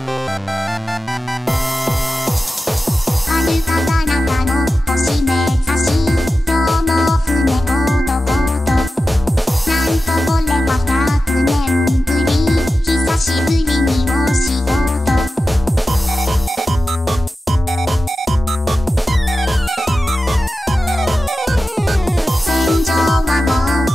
Música